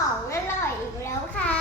ของอร่อยอีกแล้วค่ะ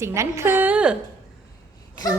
สิ่งนั้นคือโอ้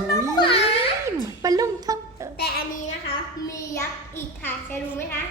ยบอลลูนท่องแต่อันนี้นะคะ มียักษ์อีกค่ะจะรู้ไหมคะ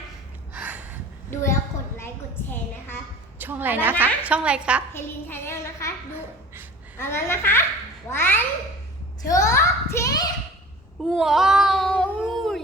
ดูแล้วกดไลค์กดแชร์นะคะ ช่องอะไรนะคะ ช่องอะไรคะเฮลินชาแนลนะคะ ดูเอาแล้วนะคะ one two three ว้าว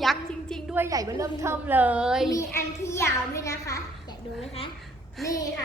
ยักษ์จริง ๆ ด้วยใหญ่เบอเริ่มเทิมเลย มีอันที่ยาวด้วยนะคะ อยากดูไหมคะ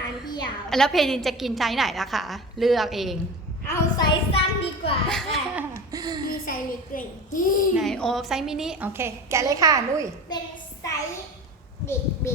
นี่ค่ะอันที่ยาวแล้วเพลินจะกินไซส์ไหนล่ะคะ เลือกเอง เอาไซส์สั้นดีกว่าค่ะมีไซส์เล็กเลยไหนโอ้ไซส์มินิโอเค แกะเลยค่ะดุยเป็นไซส์เด็กเบ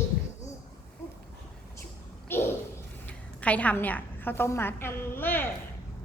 บีใครทำเนี่ยข้าวต้มมัดอัมม่า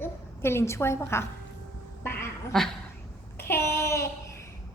อึ๊บเพลินช่วยปะคะเปล่าแค่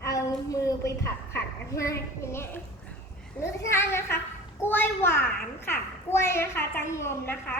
เอามือไปผลักผลักอันมาอย่างเนี้ยรสชาตินะคะ กล้วยหวานค่ะ กล้วยนะคะจังงอ มนะคะ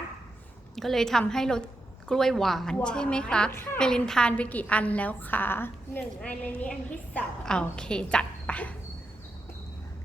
ก็เลยทำให้รสกล้วยหวานหวานใช่ไหมคะค่ะเพลินทานไปกี่อันแล้วคะหนึ่งอันอันนี้อันที่สองโอเคจัดไป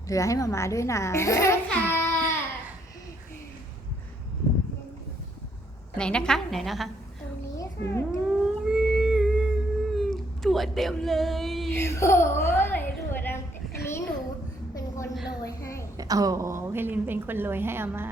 เหลือให้มามาด้วยนะ ค่ะไหนนะคะไหนนะคะตรงนี้อืค่ะมถั่วเต็มเลย โอ้ยดูดำอันนี้หนูเป็นคนโรยให้ โอ้เพลินเป็นคนโรยให้อาม่า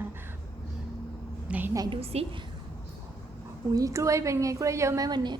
ไหนไหนดูสิอุ้ยกล้วยเป็นไงกล้วยเยอะไหมวันนี้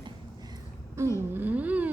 อื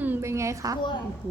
มเป็นไงคะกล้วย โอ้โห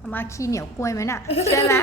อาม่าขี้เหนียวกล้วยไหมน่ะ ใช่ไหม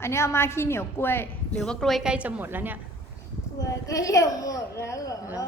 อันนี้อาม่าขี้เหนียวกล้วย หรือว่ากล้วยใกล้จะหมดแล้วเนี่ยกล้วยก็เหี่ยวหมดแล้วเหรอ เหรอ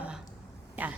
อะ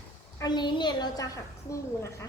อันนี้เนี่ยเราจะหักครึ่งดูนะคะ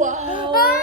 ว้าวแสดง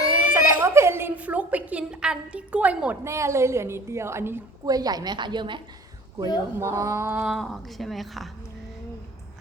ว่าเพลินฟลุกไปกินอันที่กล้วยหมดแน่เลยเหลือนิดเดียว อันนี้กล้วยใหญ่ไหมคะเยอะไหมกล้วยเยอะมากใช่ไหมคะ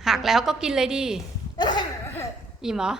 หักแล้วก็กินเลยดิอิ่มเหรอ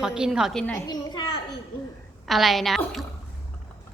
ขอกินขอกินหน่อยกินข้าวอีกอะไรนะ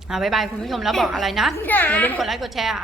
อ่าบายบายคุณผู้ชมแล้วบอกอะไรนะอย่าลืมกดไลค์กดแชร์อะ